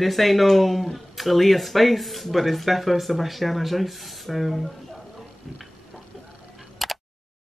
This ain't no Aaliyah Space, but it's definitely Sebastiana Joyce. Hello,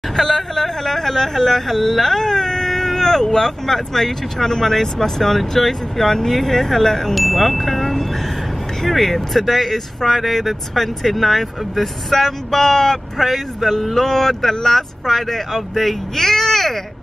hello, hello, hello, hello, hello. Welcome back to my YouTube channel. My name is Sebastiana Joyce. If you are new here, hello and welcome. Period. Today is Friday, the 29th of December. Praise the Lord, the last Friday of the year.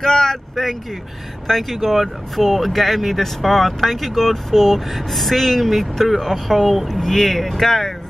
God, thank you. Thank you, God, for getting me this far. Thank you, God, for seeing me through a whole year. Guys,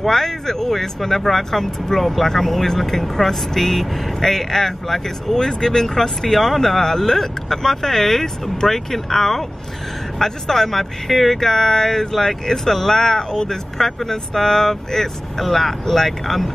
why is it always whenever I come to vlog, like I'm always looking crusty AF? Like it's always giving Crustiana. Look at my face, breaking out. I just started my period, guys. Like it's a lot, all this prepping and stuff. It's a lot. Like I'm,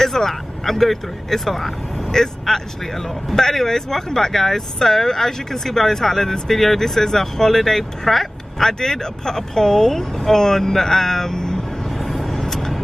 it's a lot. I'm going through it. It's a lot it's actually a lot but anyways welcome back guys so as you can see by the title of this video this is a holiday prep i did put a poll on um,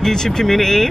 youtube community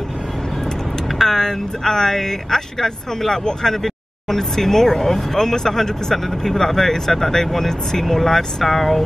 and i asked you guys to tell me like what kind of video wanted to see more of. Almost 100 percent of the people that voted said that they wanted to see more lifestyle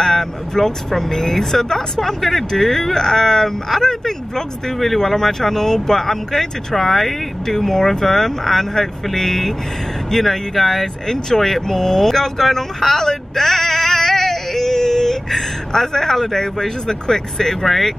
um, vlogs from me. So that's what i'm gonna do. Um, i don't think vlogs do really well on my channel but i'm going to try do more of them and hopefully you know you guys enjoy it more. Girls going on holiday! I say holiday but it's just a quick city break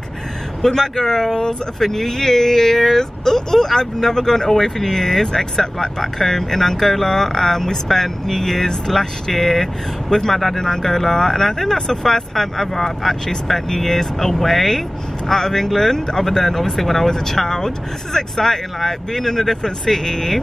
with my girls for New Year's. Ooh, ooh, I've never gone away for New Year's except like back home in Angola. Um, we spent New Year's last year with my dad in Angola and I think that's the first time ever I've actually spent New Year's away out of England other than obviously when I was a child. This is exciting like being in a different city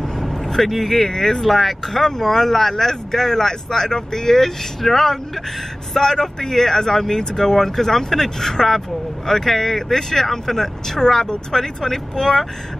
for New Year's. Like, come on, like, let's go. Like, starting off the year strong. Starting off the year as I mean to go on because I'm gonna travel, okay? This year I'm gonna travel. 2024,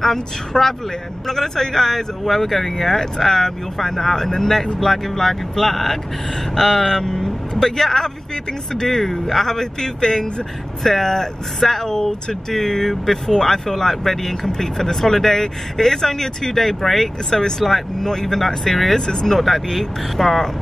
I'm traveling. I'm not gonna tell you guys where we're going yet. Um, you'll find out in the next vlogging, vlogging, vlog. Um, but yeah, I have a few things to do. I have a few things to settle, to do before I feel like ready and complete for this holiday. It is only a two day break, so it's like not even that serious. It's not that deep. But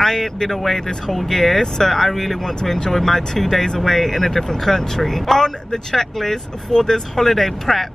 I ain't been away this whole year so I really want to enjoy my two days away in a different country. On the checklist for this holiday prep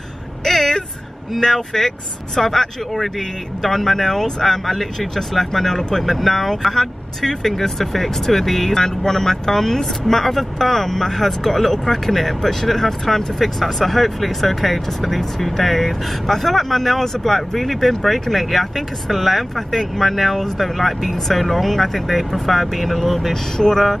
is nail fix. So i've actually already done my nails. Um, i literally just left my nail appointment now. I had two fingers to fix two of these and one of my thumbs. My other thumb has got a little crack in it but she didn't have time to fix that. So hopefully it's okay just for these two days. But i feel like my nails have like really been breaking lately. I think it's the length. I think my nails don't like being so long. I think they prefer being a little bit shorter.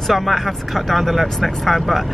So i might have to cut down the lengths next time. But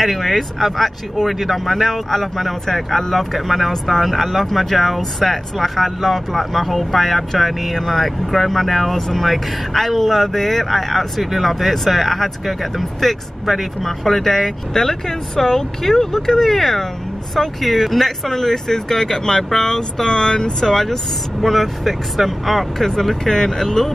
anyways i've actually already done my nails. I love my nail tech. I love getting my nails done I love my gel sets. Like I love like my whole biab journey and like grow my nails and like I love it. I absolutely love it. So I had to go get them fixed, ready for my holiday. They're looking so cute. Look at them. So cute. Next on the list is go get my brows done. So I just want to fix them up because they're looking a little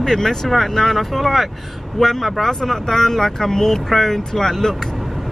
bit messy right now. And I feel like when my brows are not done, like I'm more prone to like look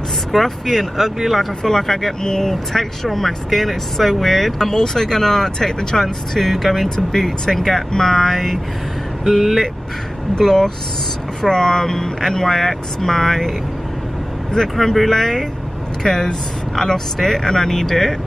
scruffy and ugly. Like i feel like i get more texture on my skin. It's so weird. I'm also gonna take the chance to go into boots and get my lip gloss from nyx my is it creme brulee? Because i lost it and i need it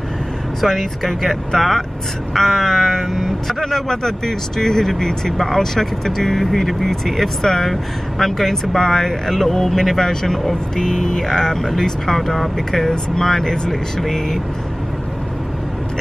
so I need to go get that. And I don't know whether Boots do Huda Beauty but I'll check if they do Huda Beauty. If so I'm going to buy a little mini version of the um, loose powder because mine is literally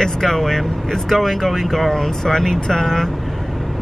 it's going it's going going gone. So I need to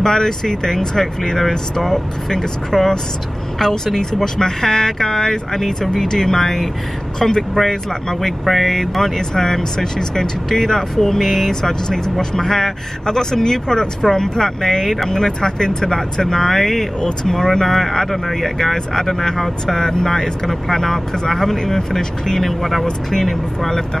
buy those two things. Hopefully they're in stock. Fingers crossed. I also need to wash my hair guys. I need to redo my convict braids like my wig braid. Aunt is home so she's going to do that for me. So I just need to wash my hair. I got some new products from Plant Made. I'm gonna tap into that tonight or tomorrow night. I don't know yet guys. I don't know how tonight is gonna plan out because I haven't even finished cleaning what I was cleaning before I left the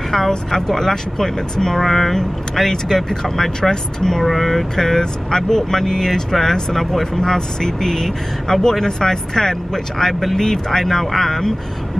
house. I've got a lash appointment tomorrow. I need to go pick up my dress tomorrow because I bought my New Year's dress and I bought it from House CB I bought in a size 10 10 which I believed I now am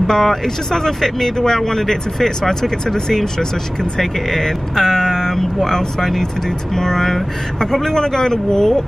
but it just doesn't fit me the way I wanted it to fit so I took it to the seamstress so she can take it in. Um, what else do I need to do tomorrow? I probably want to go on a walk.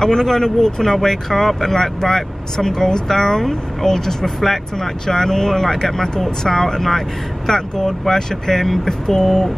I want to go on a walk when I wake up and like write some goals down or just reflect and like journal and like get my thoughts out and like thank God, worship him before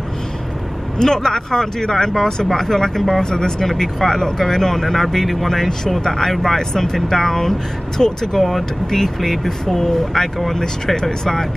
not that I can't do that in Barcelona, but I feel like in Barcelona there's going to be quite a lot going on and I really want to ensure that I write something down, talk to God deeply before I go on this trip. So it's like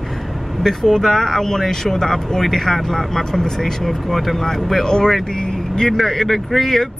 before that I want to ensure that I've already had like my conversation with God and like we're already you know in agreement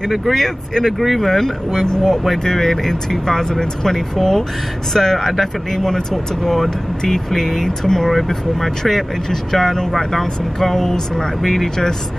in agreement in agreement with what we're doing in 2024 so i definitely want to talk to god deeply tomorrow before my trip and just journal write down some goals and like really just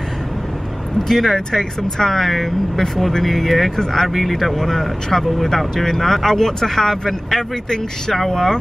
you know take some time before the new year because i really don't want to travel without doing that. I want to have an everything shower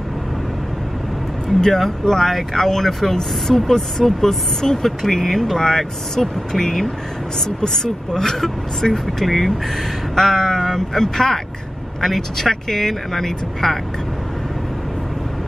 yeah like i want to feel super super super clean like super clean super super super clean. Um and pack. I need to check in and i need to pack.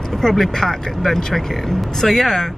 I'll probably pack then check in. So yeah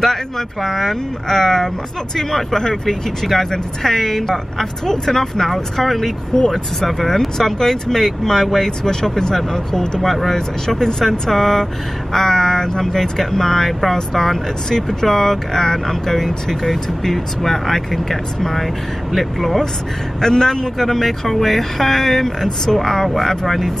that is my plan. Um, it's not too much but hopefully it keeps you guys entertained. Uh, i've talked enough now. It's currently quarter to seven. So i'm going to make my way to a shopping center called the white rose shopping center and i'm going to get my brows done at superdrug. And i'm going to go to boots where i can get my lip gloss. And then we're gonna make our way home and sort out whatever i need to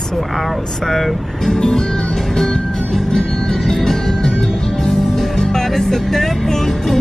sort out. So 70 pontos.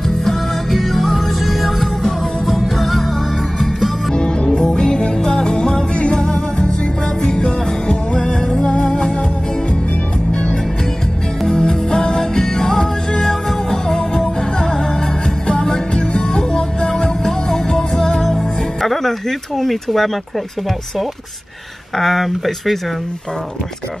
Don't know who told me to wear my Crocs without socks, um, but it's freezing. But let's go.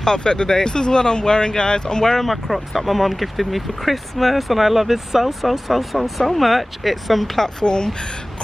outfit today. This is what I'm wearing guys. I'm wearing my Crocs that my mom gifted me for Christmas and I love it so so so so so much. It's some platform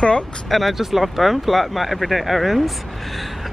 Crocs and I just love them for like my everyday errands.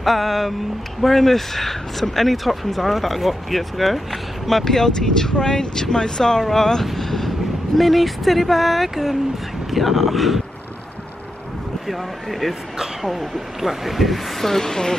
Um, wearing this some any top from Zara that I got years ago. My PLT trench, my Zara mini city bag and yeah. Yeah, it is cold. Like it is so cold.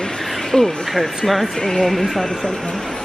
Oh, okay, it's nice and warm inside the centre.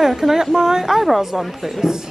Hiya, can I get my eyebrows on, please?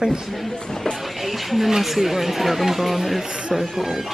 Thank you. I'm in my seat waiting to get them done. It's so cold.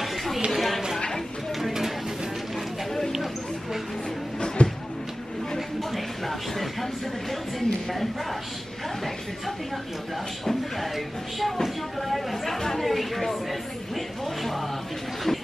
that comes with a built-in mid-bend brush. Perfect for topping up your blush on the go. Show off your glow and have a Merry Christmas with Bourjois.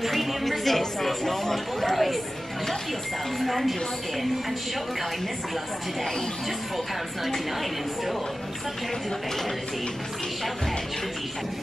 Premium results at an affordable price. Love yourself and your skin and shop Kindness Plus today. Just £4.99 in store. Subject to availability. See Shelf Edge for details.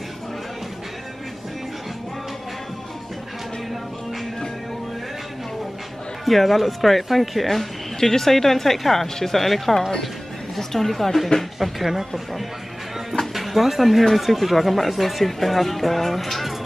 Yeah, that looks great. Thank you. Did you say you don't take cash? Is that only card? Just only card payment. Okay, no problem. Whilst I'm here in Superdrug, I might as well see if they have the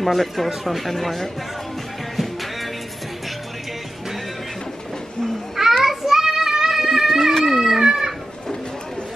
my lip gloss from NYX.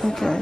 Okay.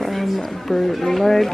Um, bootleg.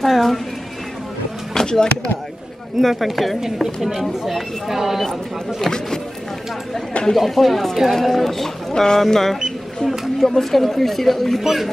Hiya. Would you like a bag? No, thank you. Have you got a points card? Um, no. Do you want me to scan through see that your points?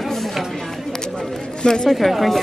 No, it's okay, thank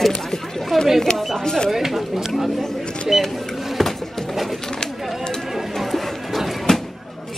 you.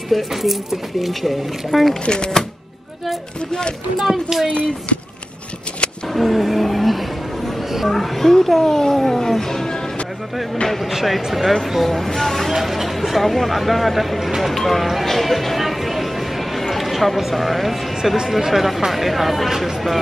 13, 15 change. Thank you. Would you like some nine, please? Huda! Guys, I don't even know which shade to go for. So I want, I know I definitely want the travel size. So this is the shade I currently have, which is the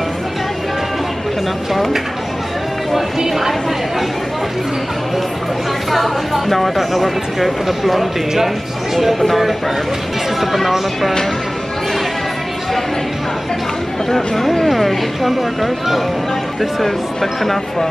Kunafa. Now I don't know whether to go for the blondie or the banana bread. This is the banana bread. I don't know. Which one do I go for? This is the Kunafa.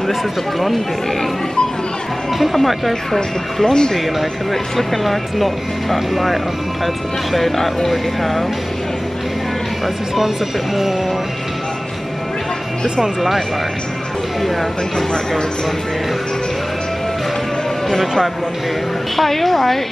And this is the blondie. I think I might go for the blondie, you know, because it's looking like it's not that lighter compared to the shade I already have. Whereas this one's a bit more, this one's light light. Yeah, I think I might go with blondie. I'm gonna try blondie. Hi, you alright?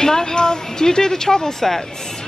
Can I have, do you do the travel sets?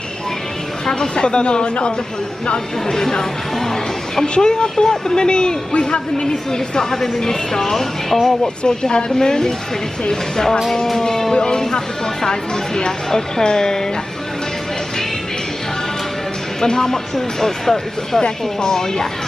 Travel set? For no, not of the not of the hood, no. I'm sure you have the, like the mini, We have the mini, so we just don't have them in this store. oh, what sort do you have Um, them in? Leeds Trinity, have it. We only have the four sizes here. Okay. And how much is, oh, it's 30, is it 34? 34, yeah.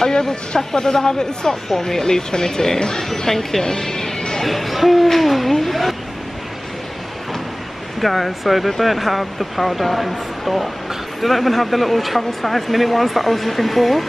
Are you able to check whether they have it in stock for me at Leeds Trinity? Thank you. Guys, so they don't have the powder in stock. They don't even have the little travel size mini ones that I was looking for.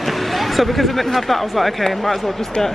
So because they didn't have that, I was like, okay, might as well just get,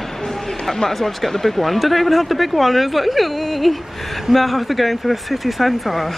I might as well just get the big one. They don't even have the big one. And it's like, no. Now I have to go into the city centre.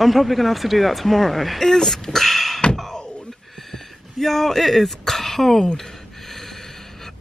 I'm probably gonna have to do that tomorrow. It's cold. Y'all, it is cold.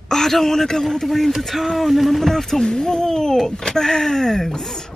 I don't want to go all the way into town and I'm gonna have to walk bears.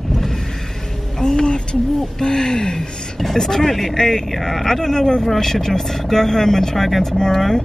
I'm gonna have to walk bears. It's currently 8, yeah. I don't know whether I should just go home and try again tomorrow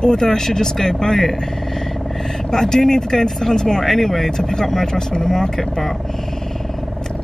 or whether I should just go buy it. But I do need to go into town tomorrow anyway to pick up my dress from the market, but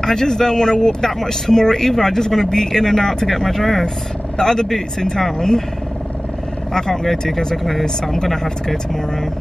I just don't want to walk that much tomorrow either. I just want to be in and out to get my dress. The other boots in town, I can't go to because they're closed, so I'm gonna have to go tomorrow.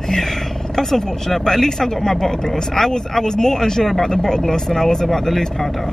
Yeah, that's unfortunate, but at least I got my bottle gloss. I was I was more unsure about the bottle gloss than I was about the loose powder.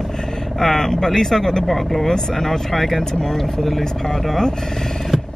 Um, but at least I got the bottle gloss, and I'll try again tomorrow for the loose powder.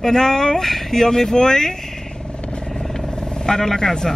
But now, yummy boy, para la casa.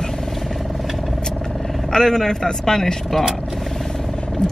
I don't even know if that's Spanish, but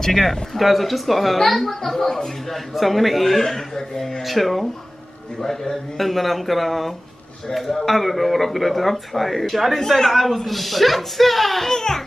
do you get? Guys, I just got home, so I'm gonna eat, chill, and then I'm gonna. I don't know what I'm gonna do. I'm tired. I didn't say that I was gonna say. Shut up!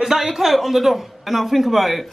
Is that your coat on the door? And I'll think about it.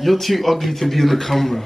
You're too ugly to be in the camera.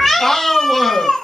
Ow!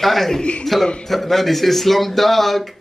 Hey, tell him, tell, no, this is Slum Dog.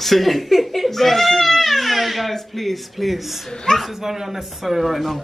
Sing it. No, guys, please, please. This is very unnecessary right now.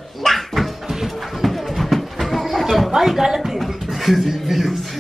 Why you galloping? Because he needs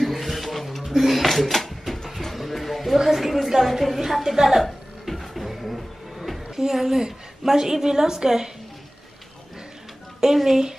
Lucas King is galloping, you have to gallop. Yeah, no. Mas Evie, let's go. Evie.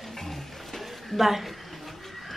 Bye.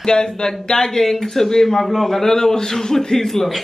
Guys, they're gagging to be in my vlog. I don't know what's wrong with these lot.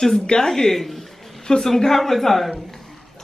Just gagging for some camera time,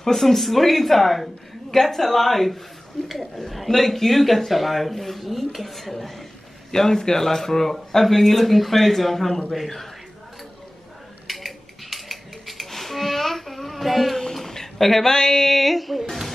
for some screen time. Get a life. You get alive. No, you get a life. No, you get alive. You to get a life for real. Evelyn, you're looking crazy on camera, babe. Okay, bye.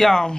Yeah.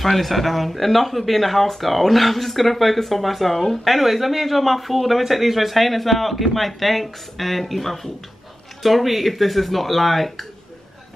Finally sat down. Enough of being a house girl. Now I'm just gonna focus on myself. Anyways, let me enjoy my food. Let me take these retainers out, give my thanks, and eat my food. Sorry if this is not like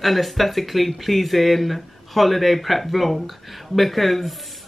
an aesthetically pleasing holiday prep vlog because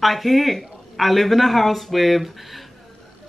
I can't. I live in a house with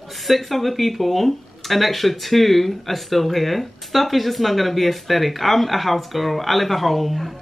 six other people an extra two are still here stuff is just not gonna be aesthetic i'm a house girl i live at home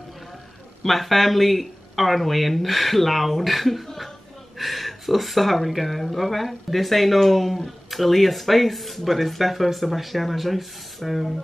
my family are annoying loud So sorry guys, okay? This ain't no Aaliyah's face, but it's definitely Sebastiana Joyce, um, so.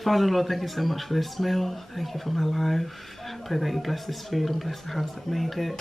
Father Lord, thank you so much for this meal. Thank you for my life. Pray that you bless this food and bless the hands that made it.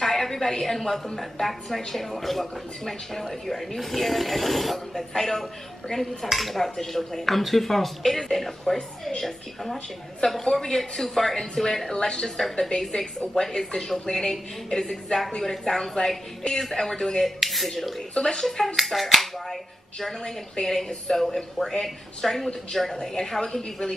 Hi everybody and welcome back to my channel or welcome to my channel if you are new here and welcome to the title. We're going to be talking about digital planning. I'm too fast. It is, and of course, just keep on watching. So before we get too far into it, let's just start with the basics. What is digital planning? It is exactly what it sounds like. It is, and we're doing it digitally. So let's just kind of start on why journaling and planning is so important. Starting with journaling and how it can be really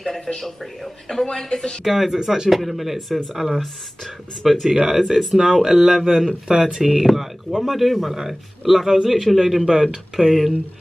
beneficial for you. Number one, it's a Guys, it's actually been a minute since I last spoke to you guys. It's now 11.30. Like, what am I doing in my life? Like, I was literally laid in bed playing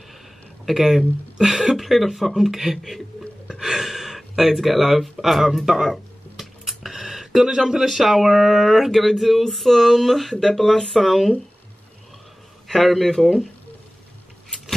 a game. playing a farm game. I need to get live. Um, but gonna jump in the shower. Gonna do some depilação. Hair removal.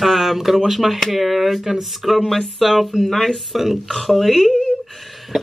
Um, gonna wash my hair, gonna scrub myself nice and clean.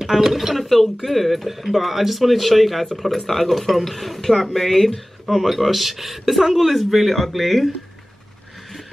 And we're gonna feel good. But I just wanted to show you guys the products that I got from Plant Made. Oh my gosh. This angle is really ugly.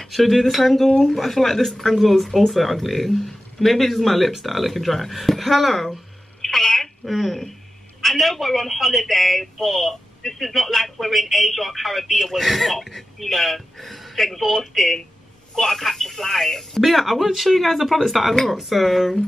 Should we do this angle? I feel like this angle is also ugly. Maybe it's just my lips that are looking dry. Hello. Hello. Mm. I know we're on holiday, but this is not like we're in Asia or Caribbean where got, you know, it's exhausting. Gotta catch a flight. But yeah, I want to show you guys the products that I got. So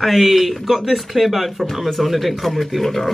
I got this clear bag from Amazon. It didn't come with the order.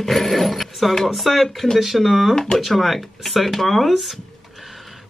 So I got soap, conditioner, which are like soap bars,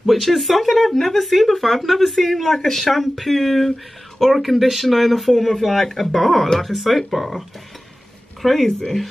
which is something I've never seen before. I've never seen like a shampoo or a conditioner in the form of like a bar, like a soap bar. Crazy.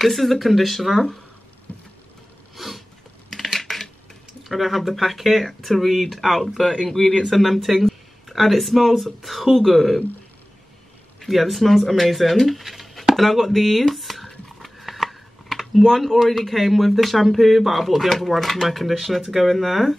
This is the conditioner. I don't have the packet to read out the ingredients and them things. And it smells too good. Yeah, this smells amazing. And I got these. One already came with the shampoo, but I bought the other one for my conditioner to go in there.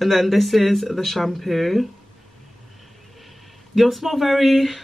And then this is the shampoo. You'll smell very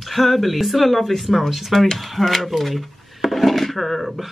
herbally. It's still a lovely smell. It's just very herbally. Herb.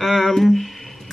Um,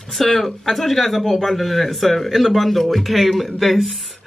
so I told you guys I bought a bundle in it. So in the bundle it came this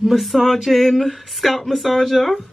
massaging scalp massager.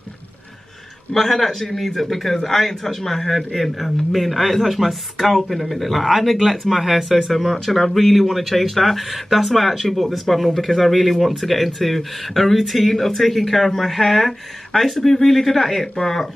My head actually needs it because I ain't touched my head in a minute. I ain't touched my scalp in a minute. Like I neglect my hair so so much and I really want to change that. That's why I actually bought this bundle because I really want to get into a routine of taking care of my hair. I used to be really good at it but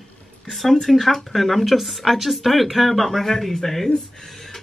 something happened. I'm just I just don't care about my hair these days.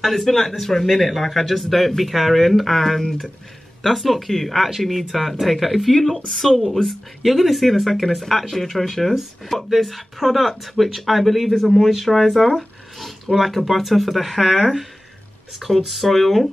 And it's been like this for a minute. Like I just don't be caring and that's not cute. I actually need to take it. If you saw what was, you're gonna see in a second, it's actually atrocious. Got this product, which I believe is a moisturizer or like a butter for the hair. It's called Soil.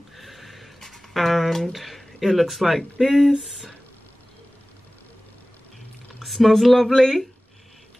And it looks like this. Smells lovely.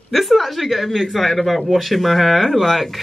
This is actually getting me excited about washing my hair. Like,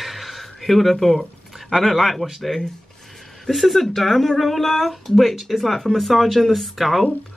who would have thought? I don't like wash day. This is a derma roller, which is like for massaging the scalp.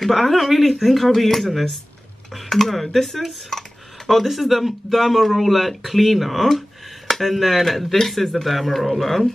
But I don't really think I'll be using this. No, this is, oh, this is the derma roller cleaner. And then this is the derma roller.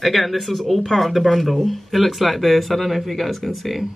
Again, this was all part of the bundle. It looks like this. I don't know if you guys can see.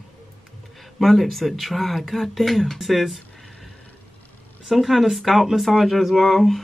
My lips are dry, god damn. This is some kind of scalp massager as well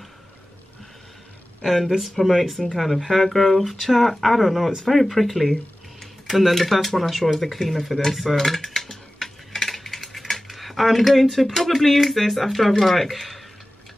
and this promotes some kind of hair growth. Chat i don't know it's very prickly. And then the first one i saw is the cleaner for this so. I'm going to probably use this after i've like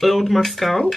oiled my scalp.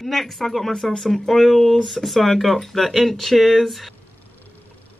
Next i got myself some oils. So i got the inches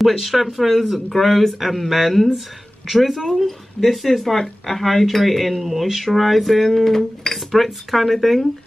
which strengthens grows and mends. Drizzle. This is like a hydrating moisturizing spritz kind of thing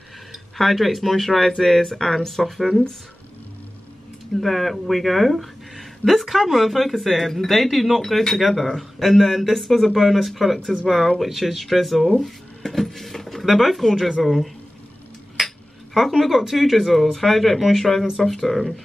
hydrates moisturizes and softens. There we go. This camera and focusing they do not go together. And then this was a bonus product as well which is drizzle. They're both called drizzle. How come we got two drizzles hydrate moisturize and soften?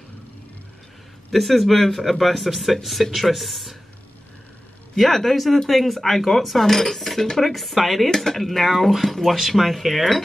This is with a burst of citrus yeah those are the things i got so i'm like super excited to now wash my hair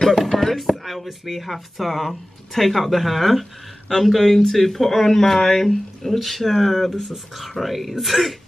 but first I obviously have to take out the hair. I'm going to put on my, oh child, this is crazy.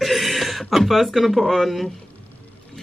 I'm first gonna put on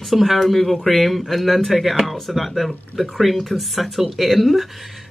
some hair removal cream and then take it out so that the, the cream can settle in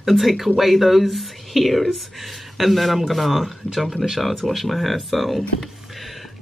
and take away those hairs and then I'm gonna jump in the shower to wash my hair so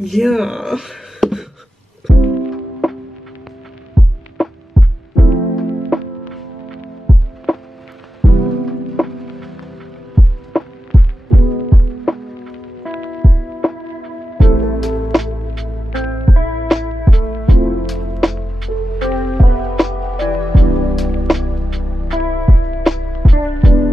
yeah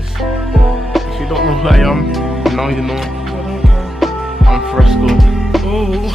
guys. If you don't know who I am, now you know. I'm Fresco. oh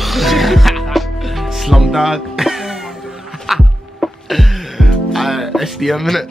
Slumdog. uh, SDM minute.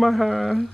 My hair.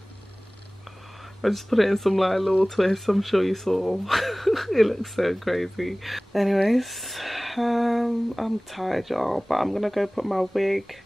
I just put it in some like little twists. I'm sure you saw. it looks so crazy. Anyways, um, I'm tired, y'all, but I'm gonna go put my wig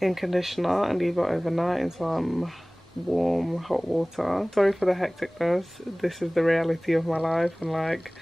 in conditioner and leave it overnight in some warm hot water. Sorry for the hecticness. This is the reality of my life and like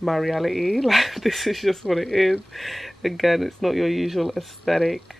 my reality. Like this is just what it is. Again, it's not your usual aesthetic,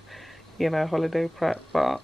you know, holiday prep, but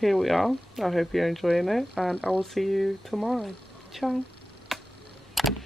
here we are. I hope you're enjoying it and I will see you tomorrow. Ciao.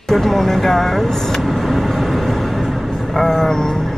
Good morning guys. Um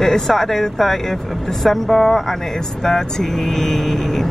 it is Saturday the 30th of December and it is 30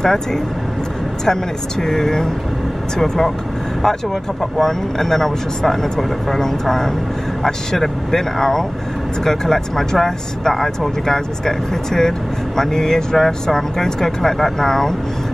30 10 minutes to 2 o'clock. I actually woke up at 1 and then I was just sat in the toilet for a long time. I should have been out to go collect my dress that I told you guys was getting fitted, my New Year's dress. So I'm going to go collect that now.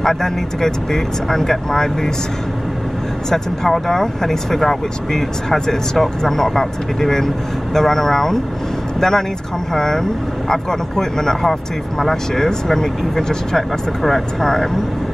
I then need to go to Boots and get my loose setting powder. I need to figure out which Boots has it in stock because I'm not about to be doing the run around. Then I need to come home. I've got an appointment at half two for my lashes. Let me even just check that's the correct time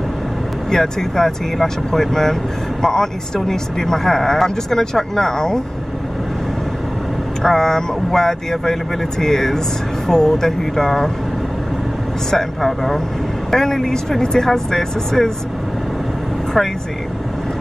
yeah 2.30 lash appointment. My auntie still needs to do my hair. I'm just gonna check now um, where the availability is for the huda setting powder. Only leeds trinity has this. This is crazy.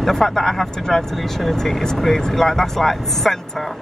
The fact that i have to drive to leeds trinity is crazy. Like that's like center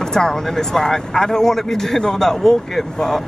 of town and it's like i don't want to be doing all that walking but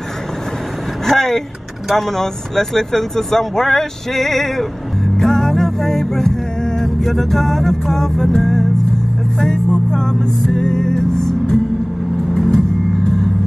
hey Vamonos, let's listen to some worship. You're the God of and faithful promises.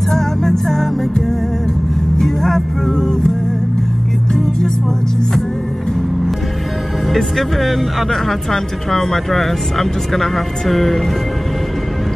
Time and time again, you have proven you do just what you say. It's given, I don't have time to try on my dress. I'm just gonna have to,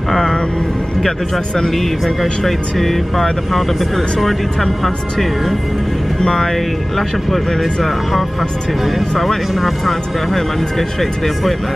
um, get the dress and leave and go straight to buy the powder because it's already 10 past 2. My lash appointment is at half past 2 so I won't even have time to go home. I need to go straight to the appointment.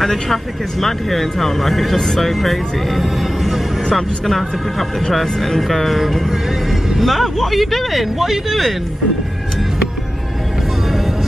And the traffic is mad here in town, like it's just so crazy. So I'm just gonna have to pick up the dress and go. No, what are you doing? What are you doing?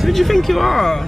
Who do you think you are?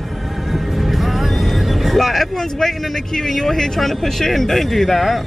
Like everyone's waiting in the queue and you're here trying to push in. Don't do that.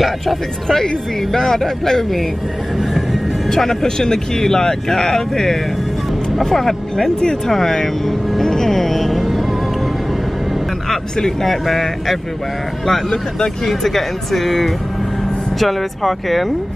Like traffic's crazy. Nah, don't play with me. Trying to push in the queue, like get out of here. I thought I had plenty of time. Mm-mm. An absolute nightmare everywhere. Like look at the queue to get into John Lewis parking.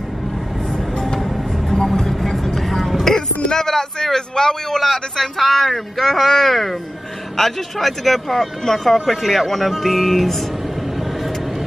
It's never that serious. Why are we all out at the same time? Go home. I just tried to go park my car quickly at one of these,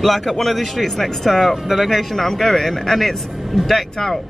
like at one of the streets next to the location that I'm going, and it's decked out.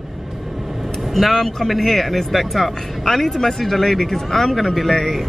Now I'm coming here and it's decked out. I need to message the lady because I'm gonna be late.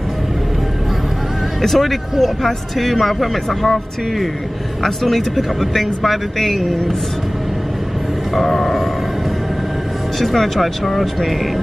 It's already quarter past two. My appointment's at half two. I still need to pick up the things, buy the things. Oh, she's gonna try to charge me.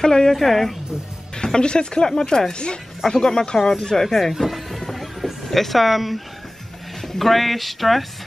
Hello, you okay? I'm just here to collect my dress. I forgot my card, is it okay? It's um greyish dress.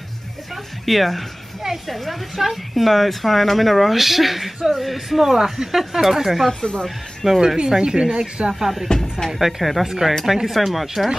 Yeah. Yeah, so you want to try? No, it's fine. I'm in a rush. So smaller Okay. as possible. No worries, keeping, thank keeping you. extra fabric inside. Okay, that's great. Thank you so much. Yeah.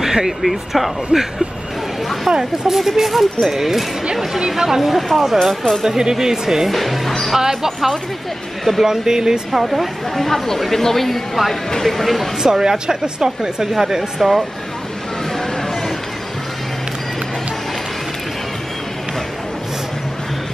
I hate Lee's town. Hi, can someone give me a hand, please? Yeah, what do you need help I need a powder for the Huda Beauty. Uh, what powder is it? The Blondie loose powder. Let me have a look. We've been lowing like we've been running low. Sorry, I checked the stock and it said you had it in stock. Do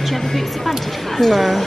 you have a Boots Advantage card? No.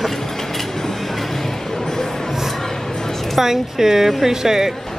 Thank you, appreciate it.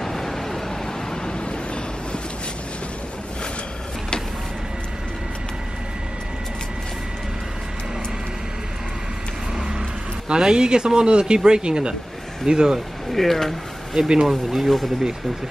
Now you get some ones that keep breaking and there. These are Yeah. Ebin ones that you offer to be expensive.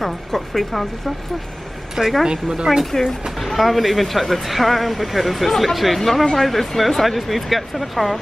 Oh, I've got three pounds of stuff. There you go. Thank you, my. Thank you. I haven't even checked the time because it's literally none of my business. I just need to get to the car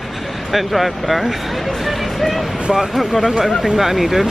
and drive there. But thank God I got everything that I needed.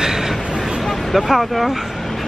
The powder,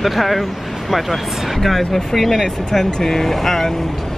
the comb, my dress. Guys, we're three minutes to 10 to and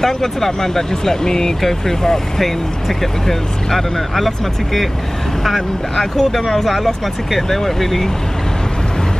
thank God to that man that just let me go through without paying ticket because I don't know, I lost my ticket and I called them, I was like, I lost my ticket. They weren't really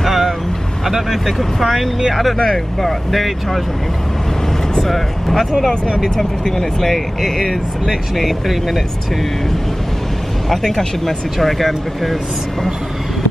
um, I don't know if they could find me, I don't know, but they ain't charging me. So I thought I was gonna be 10 15 minutes late. It is literally three minutes to I think I should message her again because oh,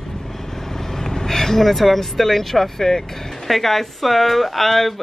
I'm gonna tell her I'm still in traffic. Hey guys, so I've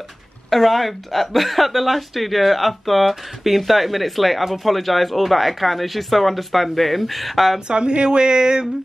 arrived at the, at the studio after being 30 minutes late. I've apologized all that I can and she's so understanding. Um, so I'm here with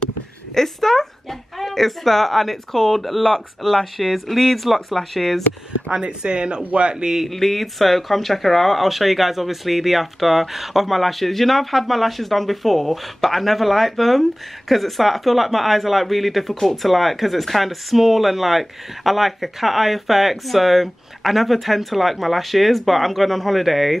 Ista? Yeah. Ista and it's called Lux Lashes, Leeds Lux Lashes and it's in Wortley, Leeds. So come check her out. I'll show you guys obviously the after of my lashes. You know I've had my lashes done before but I never like them because it's like I feel like my eyes are like really difficult to like because it's kind of small and like I like a cat eye effect so I never tend to like my lashes but I'm going on holiday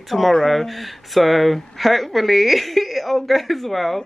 tomorrow so hopefully it all goes well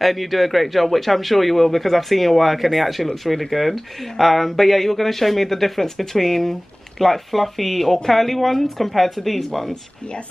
and you do a great job which I'm sure you will because I've seen your work and it actually looks really good. Um, but yeah you were going to show me the difference between like fluffy or curly ones compared to these ones. Yes.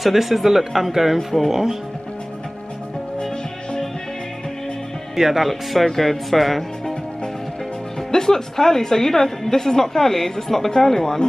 so this is the look I'm going for. Yeah that looks so good so this looks curly so you don't this is not curly is this not the curly one.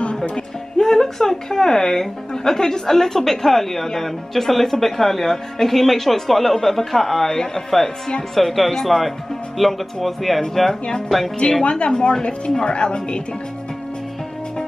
Yeah it looks okay. Okay just a little bit curlier then just a little bit curlier. And can you make sure it's got a little bit of a cat eye effect so it goes like longer towards the end yeah? Yeah. thank you. Do you you. want them more lifting or elongating?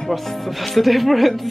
What's, what's the difference.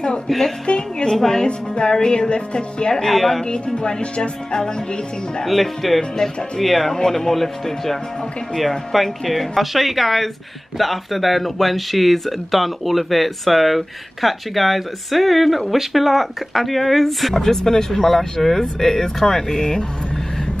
So lifting is mm-hmm. when it's very lifted here. Yeah. Elongating when it's just elongating there. lifted. Lifted. Yeah, I Okay. want it more lifted, yeah. Okay. Yeah, thank you. I'll show you guys the after then when she's done all of it. So catch you guys soon. Wish me luck. Adios. I've just finished with my lashes. It is currently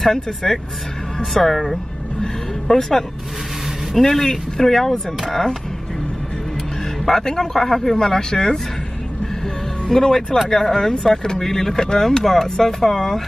10 to 6. So probably spent nearly three hours in there. But I think I'm quite happy with my lashes. I'm gonna wait till I get home so I can really look at them. But so far,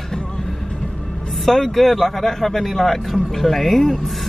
so good. Like I don't have any like complaints.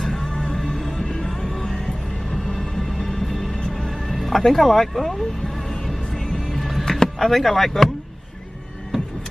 I think I like them. I think I like them.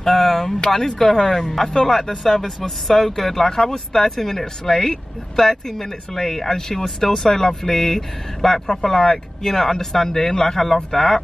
Um, but I need to go home. I feel like the service was so good. Like I was 30 minutes late, 30 minutes late, and she was still so lovely, like proper, like you know, understanding. Like I love that.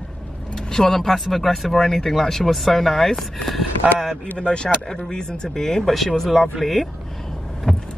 She wasn't passive aggressive or anything. Like she was so nice, um, even though she had every reason to be. But she was lovely.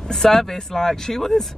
Service, like she was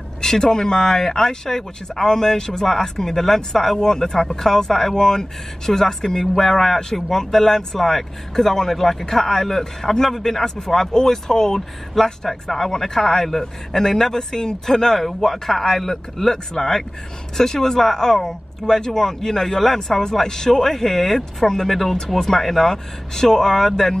she told me my eye shape which is almond. She was like asking me the lengths that i want the type of curls that i want. She was asking me where i actually want the lengths like because i wanted like a cat eye look. I've never been asked before. I've always told lash techs that i want a cat eye look and they never seem to know what a cat eye look looks like. So she was like oh where do you want you know your lengths? I was like shorter here from the middle towards my inner shorter then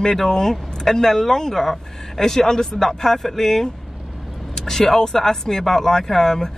middle and then longer. And she understood that perfectly she also asked me about like um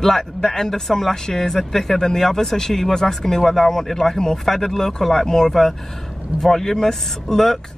like the end of some lashes are thicker than the other so she was asking me whether i wanted like a more feathered look or like more of a voluminous look.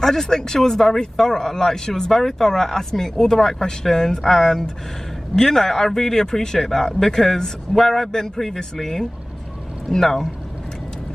I just think she was very thorough. Like she was very thorough asked me all the right questions. And you know i really appreciate that because where i've been previously no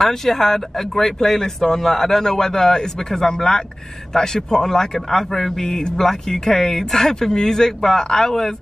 and she had a great playlist on like i don't know whether it's because i'm black that she put on like an afrobeat black uk type of music but i was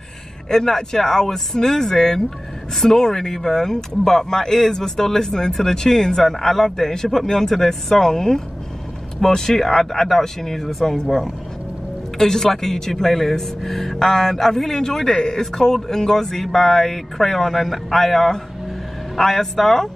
in that chair i was snoozing snoring even but my ears were still listening to the tunes and i loved it and she put me onto this song well she i, I doubt she knew the songs but it was just like a YouTube playlist and I really enjoyed it. It's called Ngozi by Crayon and Ayra Ayra Starr.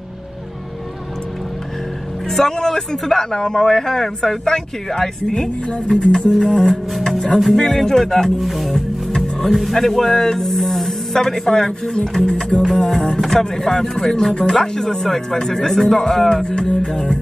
So I'm gonna listen to that now on my way home. So thank you, Icy. Really enjoyed that. And it was 75 75 quid. Lashes are so expensive. This is not a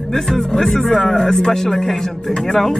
this is this is a, a special occasion thing, you know?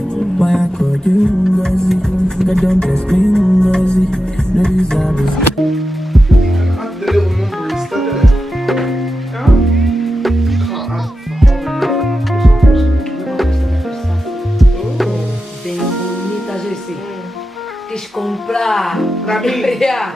comprar, cambiar.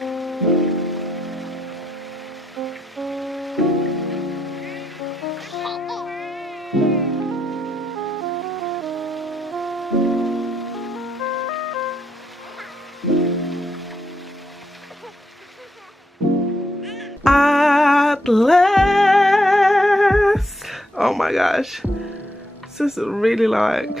really like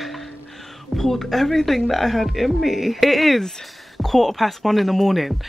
pulled everything that I had in me. It is quarter past one in the morning.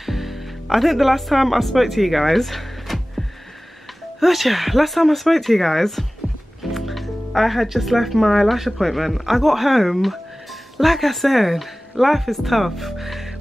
I think the last time I spoke to you guys, last time I spoke to you guys, I had just left my lash appointment. I got home, like I said, life is tough.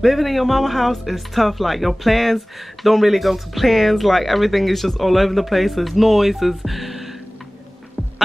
Living in your mama house is tough. Like your plans don't really go to plans. Like everything is just all over the place. There's noise. There's...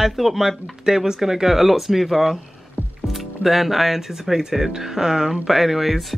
I thought my day was gonna go a lot smoother than I anticipated. Um, but anyways,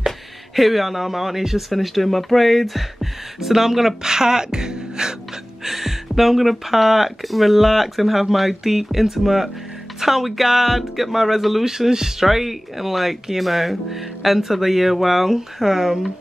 here we are now. My auntie's just finished doing my braids. So now I'm gonna pack. now I'm gonna pack, relax, and have my deep, intimate time with God, get my resolutions straight, and like, you know, enter the year well. Um,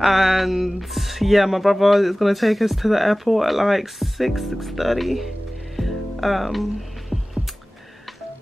and yeah my brother is gonna take us to the airport at like 6 6 30 um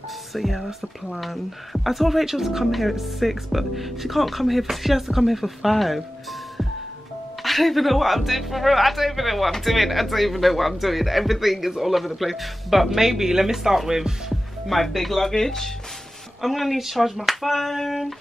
so yeah that's the plan i told rachel to come here at six but she can't come here for, she has to come here for five I don't even know what I'm doing for real. I don't even know what I'm doing. I don't even know what I'm doing. Everything is all over the place. But maybe let me start with my big luggage. I'm gonna need to charge my phone.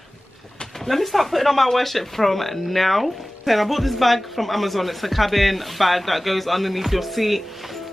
Let me start putting on my worship from now. Then I bought this bag from Amazon. It's a cabin bag that goes underneath your seat.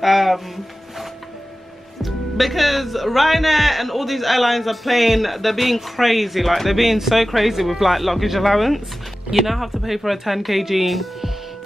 Um, because Ryanair and all these airlines are playing, they're being crazy. Like they're being so crazy with like luggage allowance. You now have to pay for a 10 kg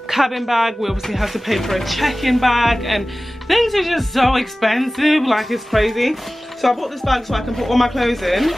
cabin bag. We obviously have to pay for a check-in bag and things are just so expensive. Like it's crazy. So I bought this bag so I can put all my clothes in.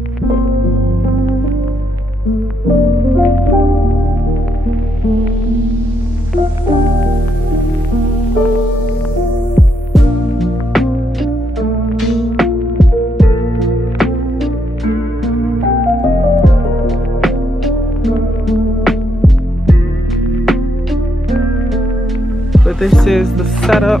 This is the setup.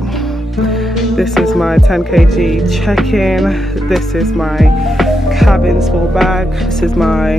This is my 10 kg check-in. This is my cabin small bag. This is my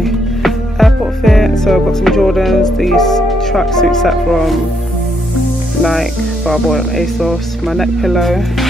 airport fit. So I've got some Jordans, these tracksuit set from Nike, Barbour and ASOS, my neck pillow.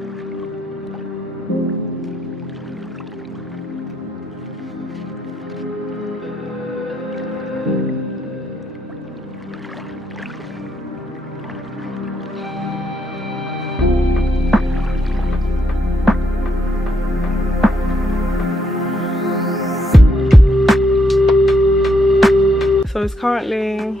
It's currently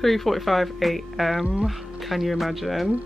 3.45 a.m. Can you imagine?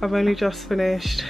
I've only just finished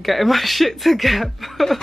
getting my shit together.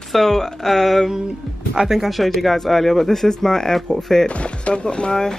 so um, I think I showed you guys earlier, but this is my airport fit. So I've got my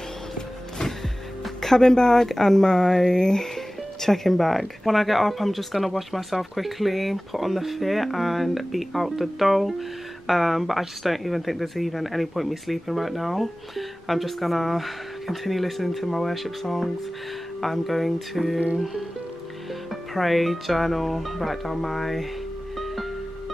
cabin bag and my check-in bag. When I get up, I'm just gonna wash myself quickly, put on the fit and be out the door. Um, but I just don't even think there's even any point me sleeping right now. I'm just gonna continue listening to my worship songs. I'm going to pray, journal, write down my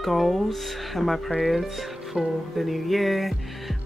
goals and my prayers for the new year.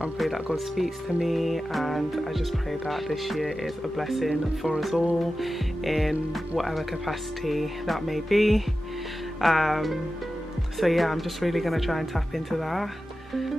I pray that God speaks to me and I just pray that this year is a blessing for us all in whatever capacity that may be. Um, so yeah, I'm just really gonna try and tap into that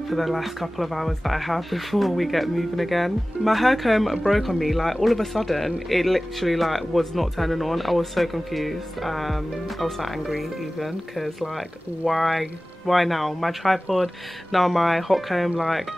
for the last couple of hours that I have before we get moving again. My hair comb broke on me, like all of a sudden, it literally like was not turning on. I was so confused. Um, I was so angry even, cause like why, why now? My tripod, now my hot comb, like,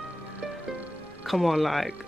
come on, like,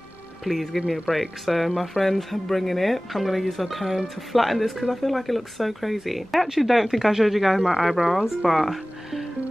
please give me a break. So my friend's are bringing it. I'm gonna use a comb to flatten this because i feel like it looks so crazy. I actually don't think i showed you guys my eyebrows but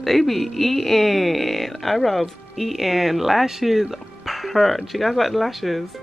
they be eating. Eyebrows eating. Lashes perch. You guys like the lashes?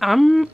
I'm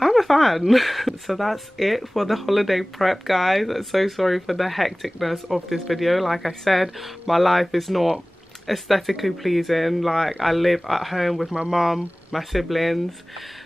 I'm a fan. so that's it for the holiday prep guys. So sorry for the hecticness of this video. Like I said, my life is not aesthetically pleasing. Like I live at home with my mom, my siblings,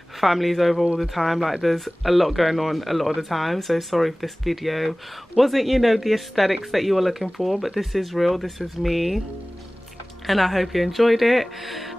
families over all the time. Like there's a lot going on a lot of the time. So sorry if this video wasn't, you know, the aesthetics that you were looking for. But this is real. This is me and I hope you enjoyed it.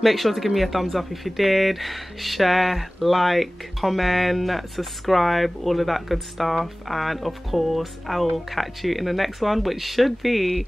Make sure to give me a thumbs up if you did. Share, like, comment, subscribe, all of that good stuff. And of course, I will catch you in the next one, which should be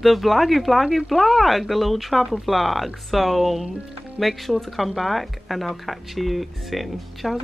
the vloggy vloggy vlog, the little travel vlog. So make sure to come back and I'll catch you soon. Ciao,